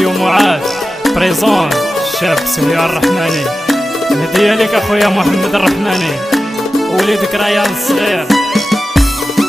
راديو معاذ. بريزون الشاب سمية الرحماني هدية لك اخويا محمد الرحماني وليدك ريان الصغير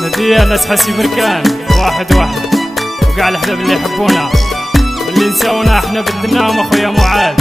هدية ناس حسي بركان. واحد واحد. وقع الاحباب اللي يحبونا. واللي نساونا إحنا بدناهم اخويا معاذ.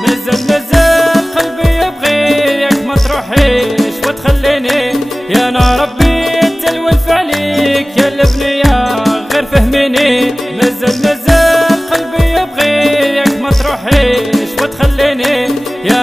مازال مازال قلبي يبغيك ما تروحيش وتخليني يا أنا ربي تلوث عليك يا البنية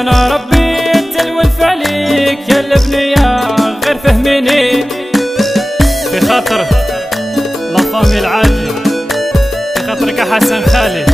أنا ربي تلوث عليك يا البنية غير فهميني. في خاطر لافامي العادي في خاطرك حسن خالي.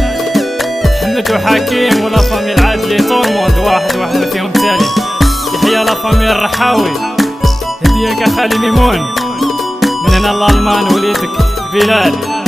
محمد وحكيم ولا فامي العادلي طوموند واحد واحد فيهم تالي. يحيى لا فامي الرحاوي هديك خالي ميمون. من هنا الالمان وليدك بلال.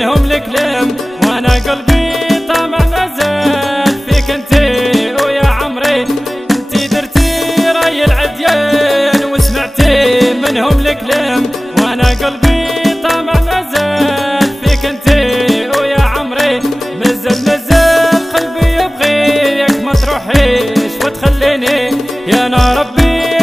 منهم الكلام وأنا قلبي طامع مازال فيك انتي ويا عمري. انتي درتي رأي العديان وسمعتي منهم الكلام وأنا قلبي طامع مازال فيك انتي ويا عمري. مازال مازال قلبي يبغيك ما تروحيش وتخليني. يا أنا ربي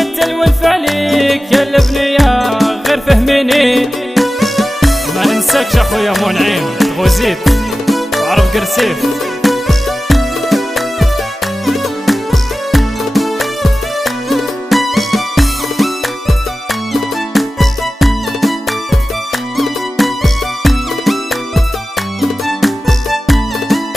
تلوث عليك يا البنية غير فهميني. ننساكش اخويا منعيم غوزيت وعرف قرسيف.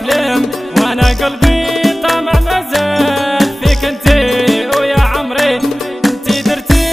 الكلام وأنا قلبي طامع مازال فيك انتي ويا عمري. انتي درتي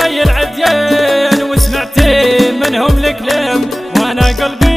رأي العديان وسمعتي منهم الكلام وأنا قلبي